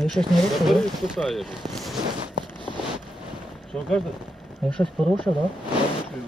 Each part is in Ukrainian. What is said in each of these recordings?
А я щось не Та рушив, да? і. Що кажете? А я щось порушив, да?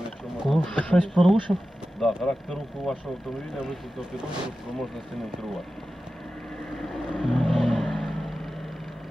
Якщо можна. Щось порушив? Да, характер руху вашого автомобіля викликав підозру спроможності не керувати.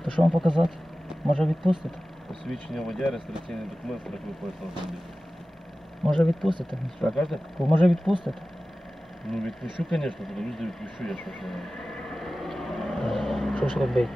То що вам показати? Може відпустити? Посвідчення водія, реєстраційний документ, страховий пояс на автомобіль. Може відпустити? Що кажете? Ви може відпустити? Ну відпущу, звісно, подивлюсь, да відпущу, я що ж. Що ж робити?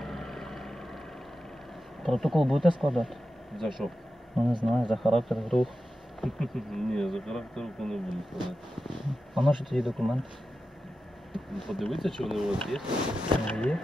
Протокол будете складати? За що? Ну не знаю, за характер рух. Ні, за характер руху не буду сказати. А на що тоді документ? Ну, Подивіться, чи вони у вас є. Ну, Є.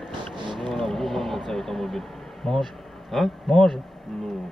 Ну, вона вугла на цей автомобіль. Може. А? Може. Ну,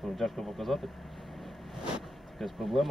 що, тяжко показати? Якась проблема?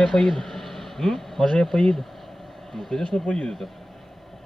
Може я поїду. М? Може я поїду. Ну, звісно, поїдете.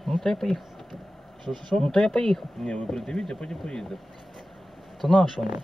Ну то я поїхав. Що, що, що? Ну то я поїхав. Ні, ви придивіть, а потім поїдете. То на що мені?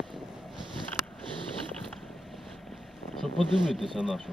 Щоб подивитися на що.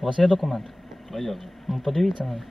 У вас є документ? А як же? Ну подивіться на них.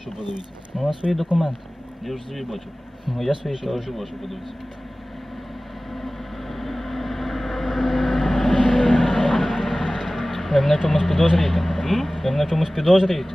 Що подивитися? Ну, у вас свої документи. Я вже свої бачу. Ну я свої Що теж. бачу ваші подивитися. Ви мене в чомусь підозрюєте? М? Ви мене в чомусь підозрюєте?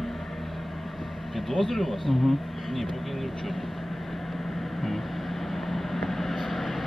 Підозрюю вас? Угу. Ні, поки ні в чому.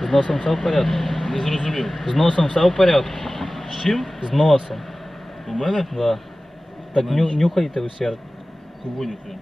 З носом все в порядку. Не зрозумів. З носом все в порядку. З чим? З носом. У мене? Да. Так ню, Знаєш. нюхаєте усердно. Кого нюхаю?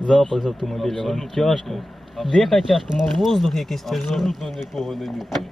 Запах з автомобіля. Вам Абсолютно тяжко. нікого. Абсолютно- Дихай тяжко, мов воздух якийсь тяжелий. Абсолютно нікого не нюхаю.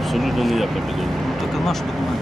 Абсолютно ніяка підозра. Так а наш документ.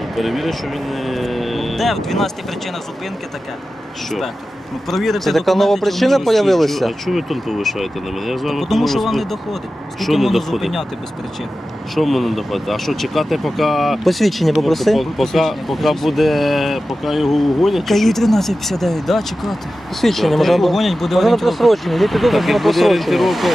Ну, перевіри, що він не... Де в 12 причинах зупинки таке? Що? Інспектор. Ну провірити Це така нова чи причина ні. появилася? А чого ви тон повишаєте на мене? Я з вами Та Тому що вам не доходить. Що Скільки не можна доходить? зупиняти без причин? Що в мене доходить? А що, чекати, поки... Посвідчення попроси. Поки, поки, поки буде, поки його угонять? чи що? 1359, да, чекати. Посвідчення, може, Його або- гонять, буде може на орієнтировка. просрочення. Є підозра Так на як буде просрочення. орієнтировка,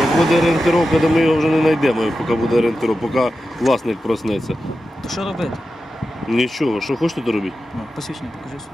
як буде орієнтировка, то ми його вже не знайдемо, поки буде орієнтировка, поки власник проснеться. То що робити? Нічого, що хочете, то робіть? Ну, посвідчення покажи.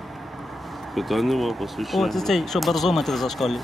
Питань нема, О, посвідчення. це цей, що барзометр зашкалює.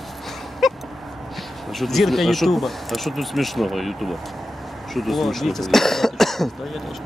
А що тут зірка смі- а що- Ютуба. А що тут смішного, Ютуба? Що тут О, смішного? скільки. Дає трошки.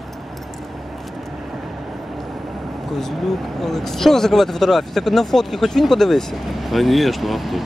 Козлюк Олександр. Що ви закриваєте фотографії? Так на фотки, хоч він подивися. Конечно, а хто?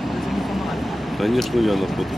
Конечно, я на фото.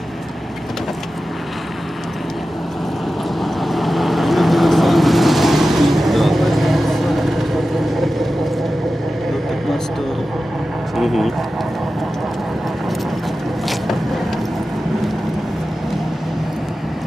До 15 року. Угу. А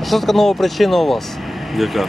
що така нова причина у вас? Яка?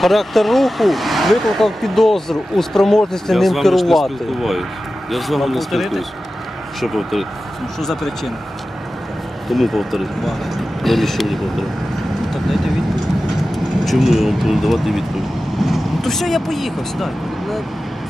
Характер руху викликав підозру у спроможності Я з ним вами ж не керувати. спілкуваюсь. Я з вами Вам не повторити? спілкуюсь. Що повторити? Ну, що за причина? Кому повторити? Багато. Навіщо мені повторити? Ну, так дайте відповідь. Чому я вам повинен давати відповідь? Ну то все, я поїхав, сідай.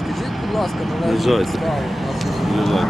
Скажіть, будь ласка, на Лежайте. підставу.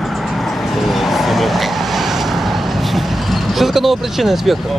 Що така нова причина, інспектор?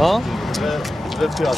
А? Вже п'ятий.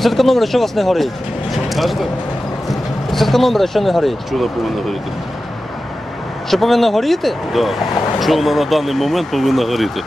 Що така номера, що у вас не горить? Що кажете? Така номера, що не горить? Що вона повинна горіти? Що повинна горіти? Да. Що вона на даний момент повинна горіти?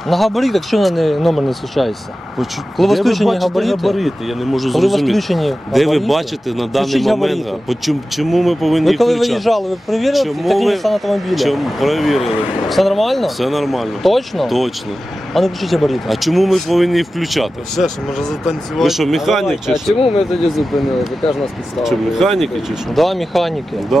На габаритах що на не- номер не случається? Почу... Коли у вас Де ви включені бачите габарити? габарити? Я не можу Коли у вас зрозуміти. включені Де ви габарити? бачите на даний Включіть момент? габарити. а, по чому- Чому ми повинні Ви коли включати? виїжджали, ви перевірили Чому технічний ви- стан автомобіля? Чому перевірили? Все нормально? Все нормально. Точно? Точно. А ну включіть габарити. А чому ми повинні їх включати? Ще що, може затанцювати? Ви що, механік чи А що? чому ми тоді зупинилися? Яка ж у нас підстава? Що, механіки чи що? Да, механіки. Да,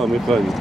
механік.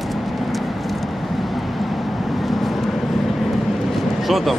Що там?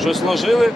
Щось ложили?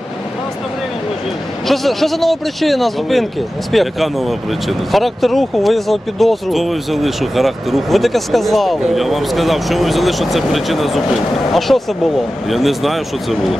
Що за, що за нова причина зупинки, інспектор? Яка нова причина? Характер руху визвав Хто підозру. ви взяли, що характер руху? Ви таке сказали. Я вам сказав, що ви взяли, що це причина зупинки. А що це було? Я не знаю, що це було.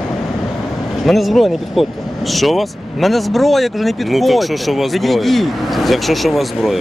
У мене зброя, не підходьте. Що у вас? У мене зброя, кажу, не підходьте. Ну так що, що у вас зброя? Відійдіть. Якщо що у вас зброя?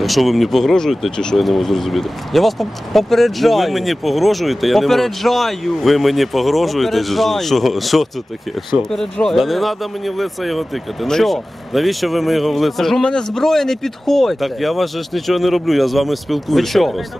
Якщо ви мені погрожуєте, чи що я не можу зрозуміти? Я вас попереджаю. Ну, ви мені погрожуєте, я не можу. Попереджаю. Ви мені погрожуєте? Що, що, що це таке? Що? Попереджаю. Да не треба мені в лице його тикати. Навіщо, Що? навіщо ви мені його в лице? Кажу, у мене зброя, не підходьте. Так я вас же ж нічого не роблю, я з вами спілкуюся. Ви що? просто.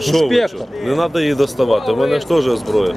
Що ви Інспектор. що? Не треба її доставати, у мене ж теж зброя.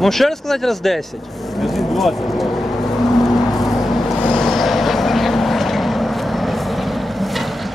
Ну ще раз сказати раз 10.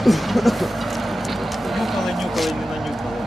Нюхали, нюхали, не нанюхали?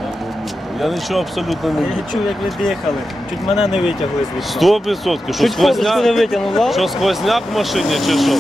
Я нічого абсолютно не Я чув, як ви дихали. Чуть мене не витягли з вікна. Сто відсотків. Що Чуть позичку не сквозняк? витягнув? Що сквозняк в машині чи що?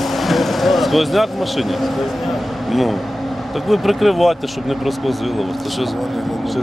Сквозняк в машині? Ну. Так ви прикривайте, щоб не просквозило вас. Це що, з- що,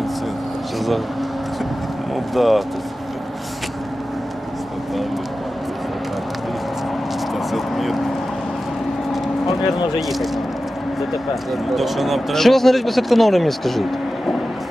що за. Ну да. це- Он, мабуть, вже їхати. ДТП. То, що нам треба. Що вас на посвідку номер мені скажіть?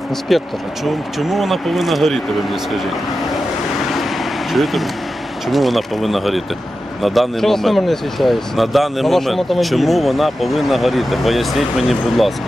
Інспектор. Чому, чому вона повинна горіти, ви мені скажіть? Чуєте? мене? Чому вона повинна горіти? На даний Що у вас номер момент. не освічається? На даний На вашому момент. автомобілі. Чому вона повинна горіти? Поясніть мені, будь ласка.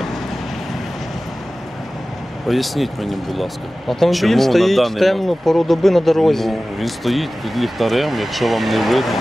Поясніть мені, будь ласка. Автомобіль Чому на стоїть в даний темну пору доби на дорозі. Ну, він стоїть під ліхтарем, якщо вам не видно.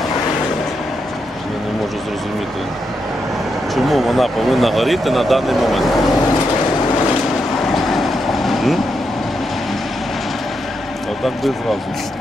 Я не можу зрозуміти. Чому вона повинна горіти на даний момент? Отак би зразу.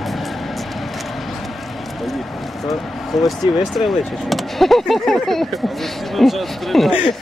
Холості вистріли чи що? Ви вже стріляли.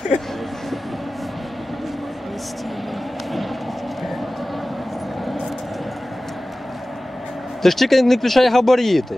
Ти ж тільки не включай габаріти.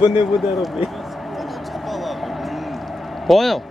Бо не буде робити. Поняв?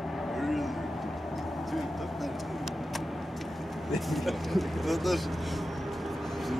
Это же...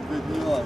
Поднималось.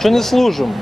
Що не служимо?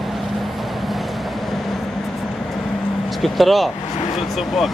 Інспектора. Служать собаки.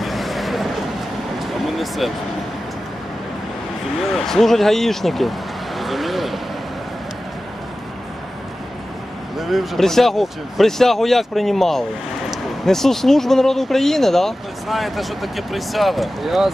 А ми несемо. Розуміли? Служать гаїшники. Розуміли? Присягу, присягу як приймали? Несу службу народу України, да? Ви знаєте, що таке присяга? Я знаю.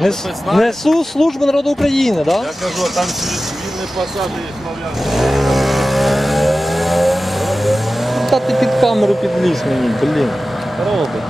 Нес, знаєте? несу службу народу України, да? Я кажу, там вільні посади їх нав'язують. Та ти під камеру підліз мені, блін. Робить.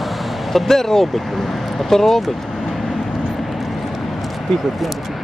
Та де робить, блін? А то робить. Тихо, тихо.